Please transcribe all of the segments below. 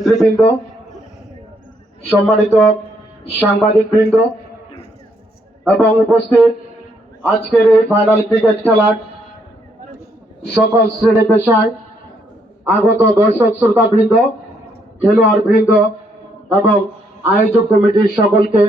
নেতৃবৃন্দ, সম্মানিত সাংবাদিক বৃন্দ এবং উপস্থিত আজকের এই ফাইনাল ক্রিকেট খেলার সকল শ্রেণি পেশায় আগত দর্শক শ্রোতা বৃন্দ খেলোয়াড় বৃন্দ এবং আয়োজক কমিটির সকলকে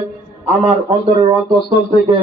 আমার অন্তরের অন্তঃস্থল থেকে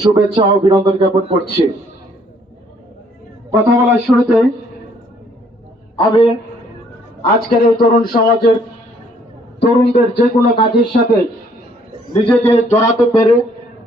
শুভেচ্ছা ও অভিনন্দন জ্ঞাপন করছি। কথা বলার শুরুতেই আমি আজকের এই তরুণ সমাজের তরুণদের যে কোনো কাজের সাথে নিজেকে জড়াতে পেরে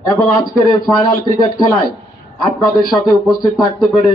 এবং আজকের এই ফাইনাল ক্রিকেট খেলায় আপনাদের সাথে উপস্থিত থাকতে পেরে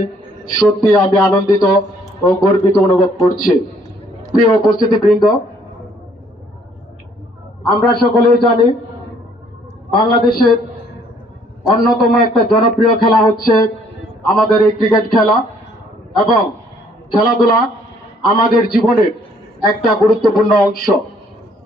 সত্যি আমি আনন্দিত ও গর্বিত অনুভব করছি। প্রিয় উপস্থিতি বৃন্দ আমরা সকলেই জানি বাংলাদেশের অন্যতম একটা জনপ্রিয় খেলা হচ্ছে আমাদের এই ক্রিকেট খেলা এবং খেলাধুলা আমাদের জীবনের একটা গুরুত্বপূর্ণ অংশ।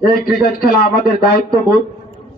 এই ক্রিকেট খেলা আমাদের দায়িত্ববোধ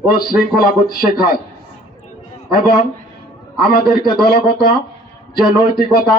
ও শৃঙ্খলাবোধ শেখায় এবং আমাদেরকে দলগত যে নৈতিকতা,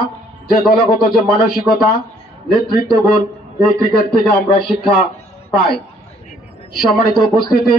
যে দলগত যে মানসিকতা নেতৃত্ব গুণ এই ক্রিকেট থেকে আমরা শিক্ষা পাই। সম্মানিত উপস্থিতি,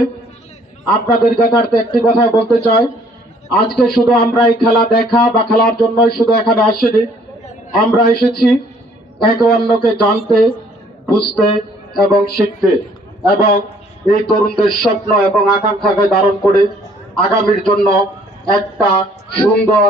আপনাদের কাছে একটি কথা বলতে চাই। আজকে শুধু আমরা এই খেলা দেখা বা খেলার জন্যই শুধু এখানে আসিনি, আমরা এসেছি একে অন্যকে জানতে বুঝতে এবং শিখতে এবং এই তরুণদের স্বপ্ন এবং আকাঙ্ক্ষাকে ধারণ করে আগামীর জন্য একটা সুন্দর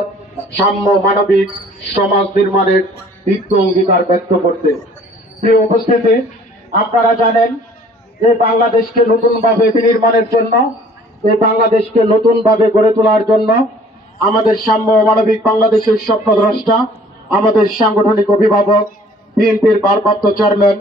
সাম্য মানবিক সমাজ নির্মাণের দীপ্ত অঙ্গীকার ব্যক্ত করতে। প্রিয় উপস্থিতি, আপনারা জানেন, এই বাংলাদেশকে নতুনভাবে বিনির্মাণের জন্য, এই বাংলাদেশকে নতুনভাবে গড়ে তোলার জন্য আমাদের সাম্য মানবিক বাংলাদেশের স্বপ্নদ্রষ্টা, আমাদের সাংগঠনিক অভিভাবক বিএনপির ভারপ্রাপ্ত চেয়ারম্যান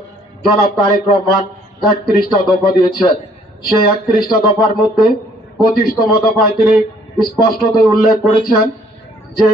জনাব তারেক রহমান একত্রিশটা দফা দিয়েছেন। সেই একত্রিশটা দফার মধ্যে পঁচিশতম দফায় তিনি স্পষ্টতই উল্লেখ করেছেন যে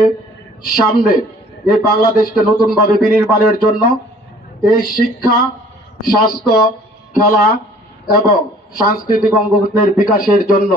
সামনে এই বাংলাদেশকে নতুনভাবে বিনির্মাণের জন্য এই শিক্ষা, স্বাস্থ্য, খেলা এবং সাংস্কৃতিক অঙ্গনের বিকাশের জন্য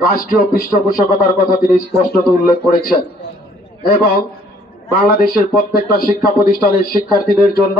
রাষ্ট্রীয় পৃষ্ঠপোষকতার কথা তিনি স্পষ্টত উল্লেখ করেছেন এবং বাংলাদেশের প্রত্যেকটা শিক্ষা প্রতিষ্ঠানের শিক্ষার্থীদের জন্য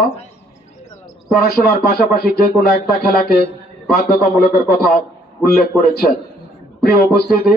পড়াশোনার পাশাপাশি যে কোনো একটা খেলাকে বাধ্যতামূলকের কথা উল্লেখ করেছেন। প্রিয় উপস্থিতি,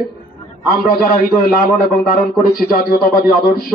আমরা যারা হৃদয়ে লালন এবং ধারণ করেছি জাতীয়তাবাদী আদর্শ,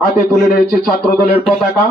হাতে তুলে নিয়েছি ছাত্র দলের পতাকা,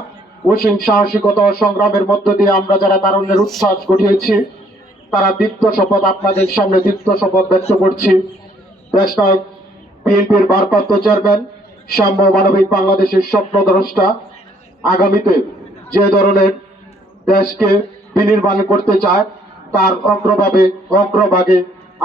অসীম সাহসিকতা ও সংগ্রামের মধ্য দিয়ে আমরা যারা তারুণ্যের উচ্ছ্বাস ঘটিয়েছি, তারা দীপ্ত শপথ আপনাদের সামনে দীপ্ত শপথ ব্যক্ত করছি। বিএনপির ভারপ্রাপ্ত চেয়ারম্যান সাম্য মানবিক বাংলাদেশের স্বপ্নদ্রষ্টা আগামীতে যে ধরনের দেশকে বিনির্মাণ করতে চায়, তার অগ্রভাবে অগ্রভাগে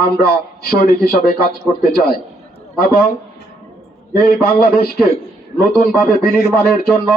আমরা সৈনিক হিসাবে কাজ করতে চাই। এবং এই বাংলাদেশকে নতুনভাবে বিনির্মাণের জন্য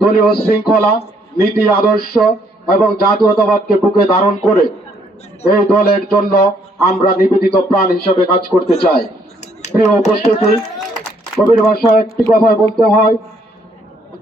দলীয় শৃঙ্খলা, নীতি, আদর্শ এবং জাতীয়তাবাদকে বুকে ধারণ করে এই দলের জন্য আমরা নিবেদিত প্রাণ হিসেবে কাজ করতে চাই। প্রিয় উপস্থিতি কবির ভাষায় একটি কথা বলতে হয়,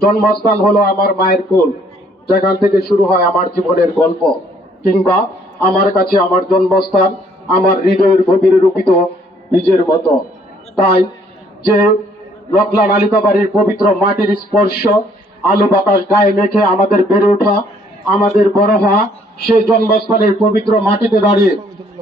জন্মস্থান হলো আমার মায়ের কোল। যেখান থেকে শুরু হয় আমার জীবনের গল্প। কিংবা আমার কাছে আমার জন্মস্থান, আমার হৃদয়ের গভীরে রূপিত বীজের মতো। তাই যে রকলা নালিকা বাড়ির পবিত্র মাটির স্পর্শ, আলু বাতাস গায়ে মেখে আমাদের বেড়ে ওঠা, আমাদের বড় হওয়া, সে জন্মস্থানের পবিত্র মাটিতে দাঁড়িয়ে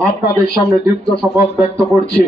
আপনাদের সামনে দীপ্ত শপথ ব্যক্ত করছি।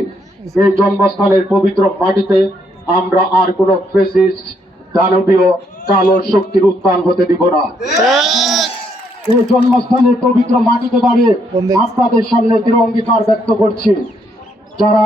এই জন্মস্থানের পবিত্র মাটিতে আমরা আর কোনো ফেসিস্ট দানবীয় কালো শক্তির উত্থান হতে দিব না। এই জন্মস্থানের পবিত্র মাটিতে দাঁড়িয়ে আপনাদের সামনে দৃঢ় অঙ্গীকার ব্যক্ত করছি। যারা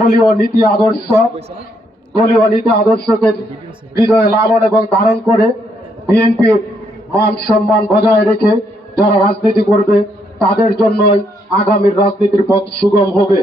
দলীয় নীতি আদর্শ দলীয় নীতি আদর্শকে হৃদয়ে লালন এবং ধারণ করে বিএনপির মান সম্মান বজায় রেখে যারা রাজনীতি করবে তাদের জন্যই আগামীর রাজনীতির পথ সুগম হবে।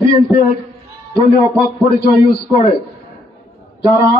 বিএনপির দলীয় পথ পরিচয় ইউজ করে যারা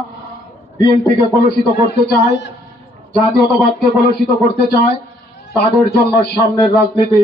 বিএনপিকে কলুষিত করতে চায় জাতীয়তাবাদকে কলুষিত করতে চায় তাদের জন্য সামনের রাজনীতি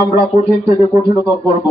আমরা কঠিন থেকে কঠিনতর করব।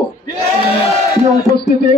প্রিয় উপস্থিতি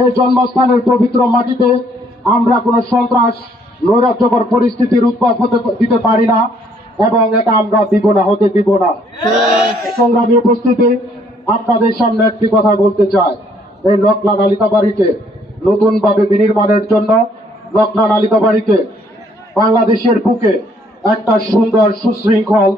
এই জন্মস্থানের পবিত্র মাটিতে আমরা কোনো সন্ত্রাস নৈরাজ্যকর পরিস্থিতির উদ্ভব হতে দিতে পারি না এবং এটা আমরা দিব না হতে দিব না। সংগ্রামী উপস্থিতি আপনাদের সামনে একটি কথা বলতে চাই। এই লকলা নালিকা বাড়িতে নতুনভাবে বিনির্মাণের জন্য লকনা নালিকা বাড়িতে বাংলাদেশের বুকে একটা সুন্দর সুশৃঙ্খল